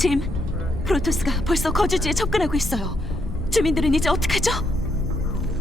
짐, 프로토스가 벌써 거주지에 접근하고 있어요. 주민들은 이제 어떡하죠?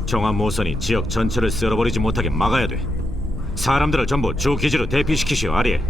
정화 모선이 지역 전체를 쓸어버리지 못하게 막아야 돼. 사람들을 전부 주 기지로 대피시키시오, 아리에.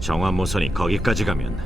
정화 모선이 거기까지 가면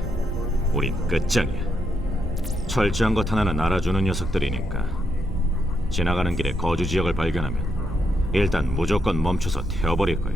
우린 끝장이야. 철저한 것 하나는 알아주는 녀석들이니까. 지나가는 길에 거주 지역을 발견하면 일단 무조건 멈춰서 태워버릴 거야.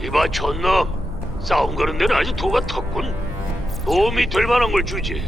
이봐 촌놈 싸움 거는 데는 아주 도가 텄군 도움이 될 만한 걸 주지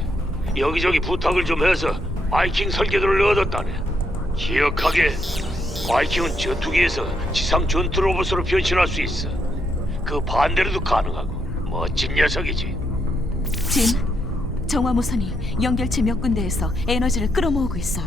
여기저기 부탁을 좀 해서 바이킹 설계도를 얻었다네 기억하게 바이킹은 전투기에서 지상 전투 로봇으로 변신할 수 있어 그 반대로도 가능하고 멋진 녀석이지 짐, 정화모선이 연결체 몇 군데에서 에너지를 끌어모으고 있어요.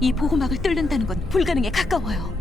이 보호막을 뚫는다는 건 불가능에 가까워요.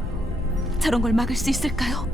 저런 걸 막을 수 있을까요?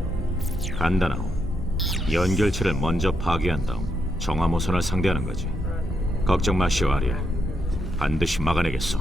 간단하고 연결체를 먼저 파괴한 다음 정화 모선을 상대하는 거지. 걱정 마시오, 아리에. 반드시 막아내겠어.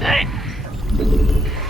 네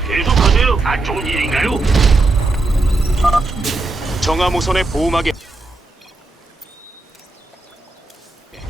계속하세요 안 좋은 일인가요? 정화모선의 보호막에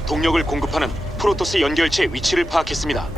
동력을 공급하는 프로토스 연결체 위치를 파악했습니다.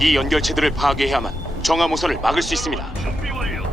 이 연결체들을 파괴해야만 정화모선을 막을 수 있습니다. 준비 완료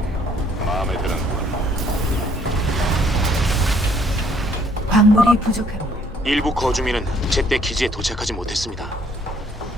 마음에 드는 광물이 부족합니다. 일부 거주민은 제때 기지에 도착하지 못했습니다.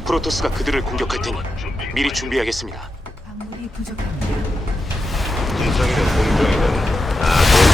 프로토스가 그들을 공격할 테니 미리 준비하겠습니다. 광물이 부족합니다. 지성이든 공중이든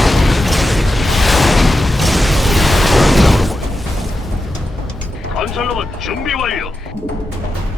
건설로봇 준비 완료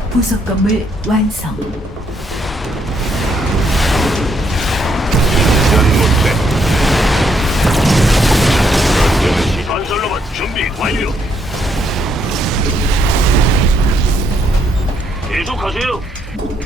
부속 건물 완성. 건설로봇 준비 완료. 계속하세요.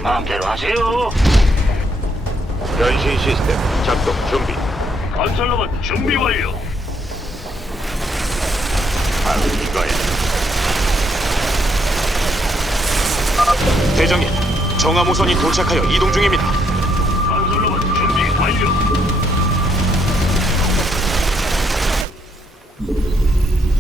마음대로 하세요. 변신 시스템 작동 준비. 건설로봇 준비 완료. 바로 이거야. 대장님, 정화모선이 도착하여 이동 중입니다. 건설로봇 준비 완료.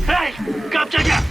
에이, 깜짝이야.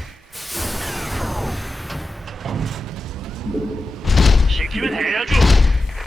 시키면 해야죠.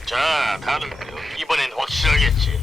자, 다들 이번엔 확실하겠지.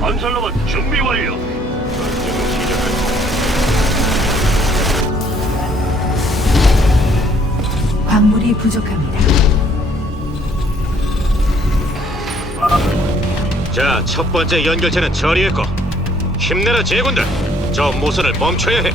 건설로봇 준비 완료. 광물이 부족합니다. 자, 첫 번째 연결체는 처리했고 힘내라 제군들. 저 모선을 멈춰야 해.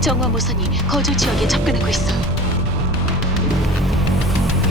정화 모선이 거주 지역에 접근하고 있어요.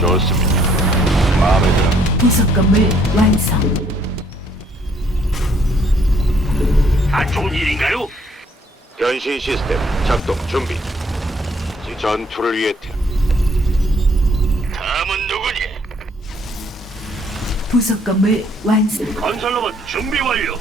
좋습니다. 마음에 들어. 부속 건물 완성. 안 좋은 일인가요? 변신 시스템 작동 준비. 전투를 위해 태. 다음은 누구니? 부속 건물 완성. 건설로봇 준비 완료.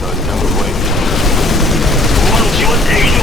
전장으로 보냅니다. 후방 지원 대기 중.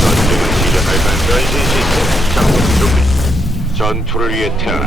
전쟁을 시작할까? 변신 시스템 작동 준비. 전투를 위해 태어난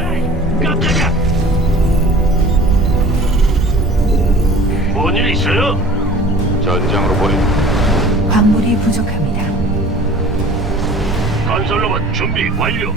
에이, 깜짝이야. 뭔일 있어요? 전장으로 보냅니다. 광물이 부족합니다. 건설로봇 준비 완료.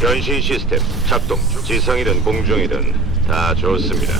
변신 시스템 작동 중. 지성이든 공중이든 다 좋습니다.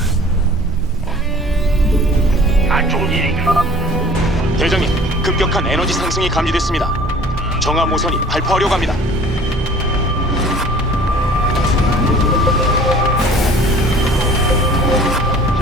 안 좋은 일인가? 대장님, 급격한 에너지 상승이 감지됐습니다. 정화 모선이 발포하려고 합니다.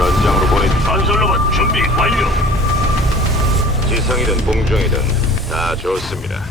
전장으로 보냅니다. 건설로봇 준비 완료. 지성이든 공중이든 다 좋습니다.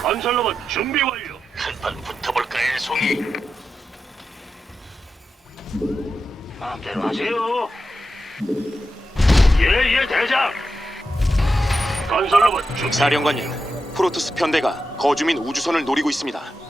건설로봇 준비 완료. 한판 붙어볼까요, 송이? 마음대로 하세요. 예, 예, 대장. 건설로봇 준비. 사령관님, 프로토스 편대가 거주민 우주선을 노리고 있습니다.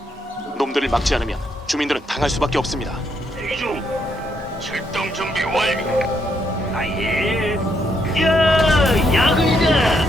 놈들을 막지 않으면 주민들은 당할 수밖에 없습니다. 대기 중. 출동 준비 완료. 아예. 야, 야근이다.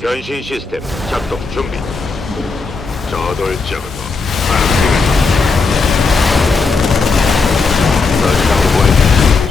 변신 시스템 작동 준비. 저돌 적으로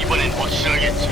이번엔 확실하겠지.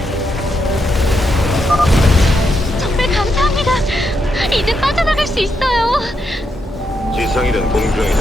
정말 감사합니다. 이제 빠져나갈 수 있어요. 지상이든 공중이든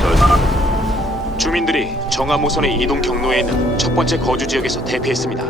전 주민들이 정화모선의 이동 경로에 있는 첫 번째 거주 지역에서 대피했습니다.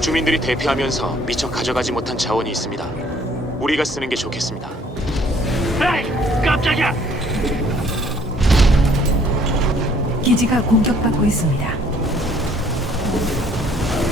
주민들이 대피하면서 미처 가져가지 못한 자원이 있습니다. 우리가 쓰는 게 좋겠습니다. 에이, 깜짝이야. 기지가 공격받고 있습니다.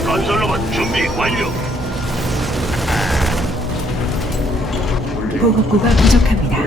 건설로만 준비 완료. 보급고가 부족합니다.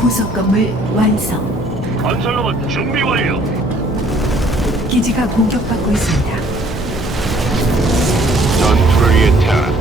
부속 건물 완성. 건설로만 준비 완료. 기지가 공격받고 있습니다. 전투를 위해 태어나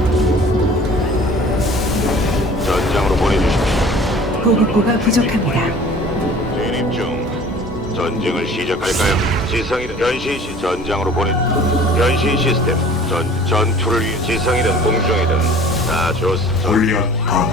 전장으로 보내주십시오. 보급고가 부족합니다. 진입 중. 전쟁을 시작할까요? 지상이든 변신 시 전장으로 보내. 변신 시스템 전 전투를 위해 지상이든 공중이든 다 좋습니다. 골리앗 가도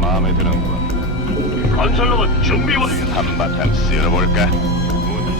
마음에 드는군. 건설로만 준비 완료. 한바탕 쓸어볼까?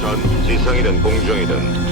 전 지상이든 공중이든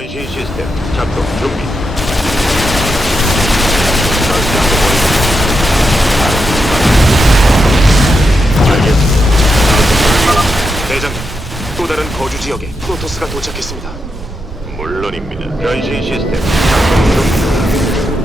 변신 시스템 작동 준비. 대장님, 또 다른 거주 지역에 프로토스가 도착했습니다. 물론입니다. 변신 시스템 작동 중.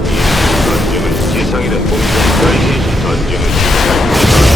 이 전쟁은 지상이든 공중 변신 시 전쟁은 지상이든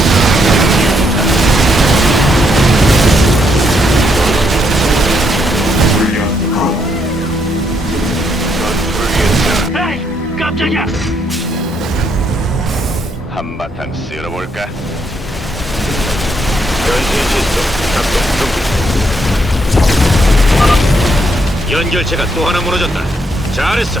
연결체가 또 하나 무너졌다. 잘했어.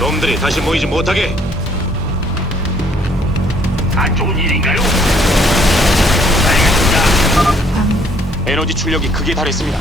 놈들이 다시 모이지 못하게. 안 좋은 일인가요? 알겠습니다. 광, 에너지 출력이 극에 달했습니다.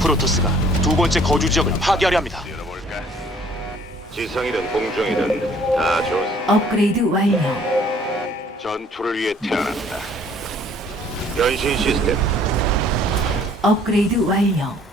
프로토스가 두 번째 거주 지역을 파괴하려 합니다. 지상이든 공중이든 다 좋습니다. 업그레이드 완료. 전투를 위해 태어났다. 변신 시스템 업그레이드 완료.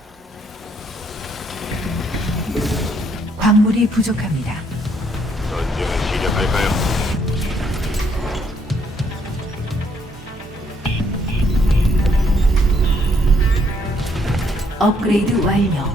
광물이 부족합니다. 전쟁을 시작할까요? 업그레이드 완료.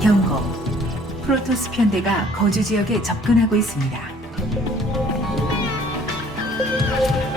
경고. 프로토스 편대가 거주 지역에 접근하고 있습니다.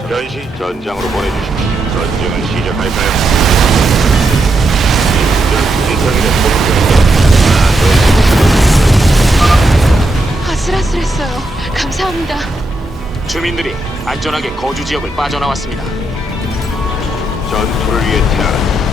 변신 전장으로 보내주십시오. 전쟁을 시작할까요? 아슬아슬했어요. 감사합니다. 주민들이 안전하게 거주 지역을 빠져나왔습니다. 전투를 위해 태어났다.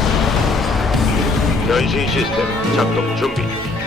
변신 시스템 작동 준비.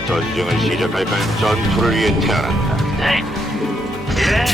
전쟁을 시작할까요? 전투를 위해 태어났다. 네. 예.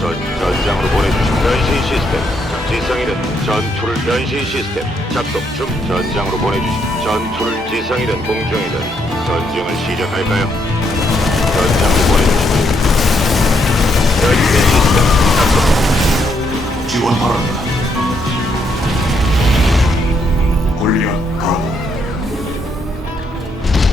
전, 전장으로 보내주신 변신 시스템 자, 지상이든 전투를 변신 시스템 작동 중 전장으로 보내주시 전투를 지상이든 공중이든 전쟁을 시작할까요? 전장으로 보내주시 변신 시스템 작동 지원 바랍니다 골리앗 가동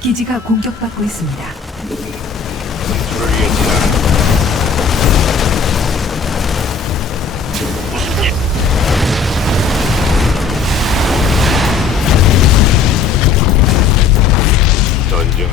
기지가 공격받고 있습니다. 전투를 위해 지나는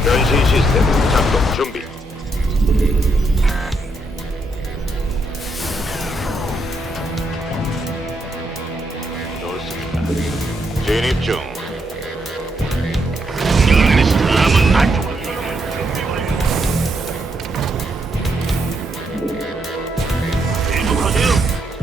변신 시스템 작동 준비. 좋습니다. 진입 중.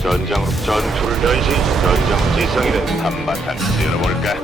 전장으로 전투를 변신 전장 지성이는 한바탕 쓸어볼까?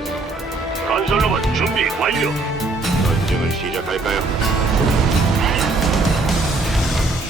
건설로봇 준비 완료. 전쟁을 시작할까요?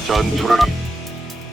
전투를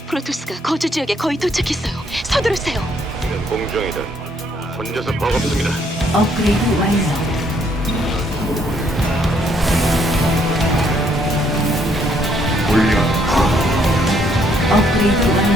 프로토스가 거주 지역에 거의 도착했어요. 서두르세요. 이는 공중이든 혼자서 버겁습니다. 업그레이드 완료. 훈련 가동 업그레이드 완료.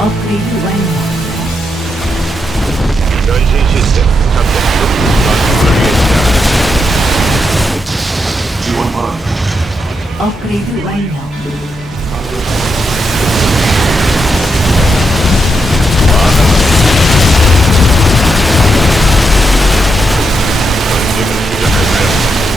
업그레이드 완료. 변신 시스템 작동 중. 전투를 위해 태어난 지원 바란다 업그레이드 완료.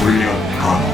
훈련 가동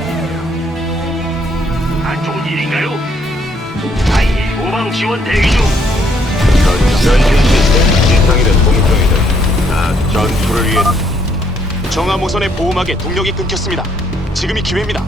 안 좋은 일인가요? 아이 후방 지원 대기 중. 변신 시스템 지성이든 공중이든 다 전투를 위해 정화 모선의 보호막에 동력이 끊겼습니다. 지금이 기회입니다.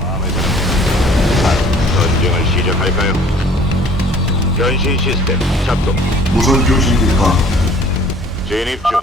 마음에 바로 전쟁을 시작할까요? 변신 시스템 작동 무선 교신기 가동 진입 중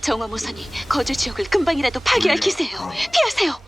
정화모선이 거주 지역을 금방이라도 파괴할 기세예요. 피하세요.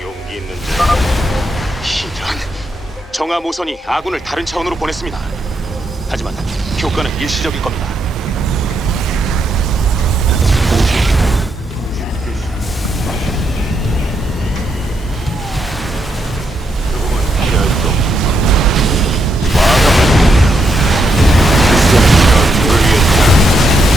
용기 있는 자 이런 정화 모선이 아군을 다른 차원으로 보냈습니다. 하지만 효과는 일시적일 겁니다.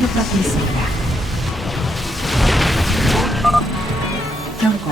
공격받고 있습니다. 경고.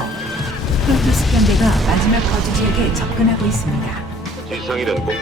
프로토스 편대가 마지막 거주 지역에 접근하고 있습니다. 지성이든 공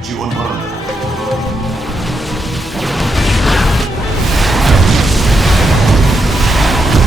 지원 바란다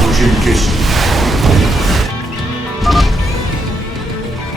통신 개시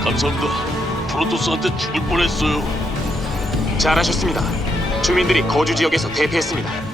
감사합니다. 프로토스한테 죽을 뻔했어요. 잘하셨습니다. 주민들이 거주 지역에서 대피했습니다.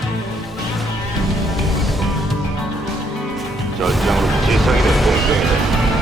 전장으로 지성이든 공중이든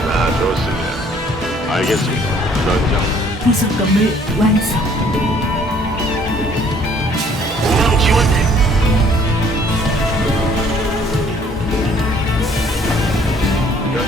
다 좋습니다 알겠습니다 전장 부속 건물 완성. 후방 지원 대.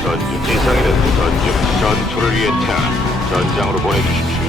전주 지성이든 전주 전투를 위해 태어난 전장으로 보내주십시오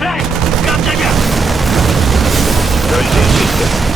에이, 깜짝이야. 변신 시스템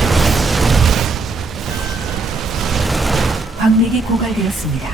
광맥이 고갈되었습니다.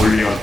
훈련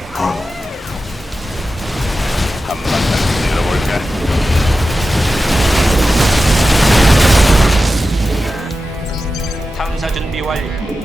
탐사 준비 완료.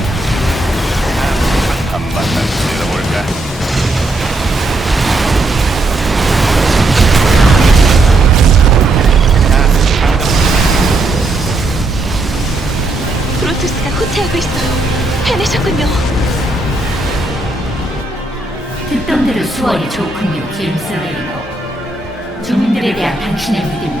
특동대로 수월이 좋군요, 제임스 레이너. 주민들에 대한 당신의 믿음이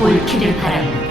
옳기를 바랍니다.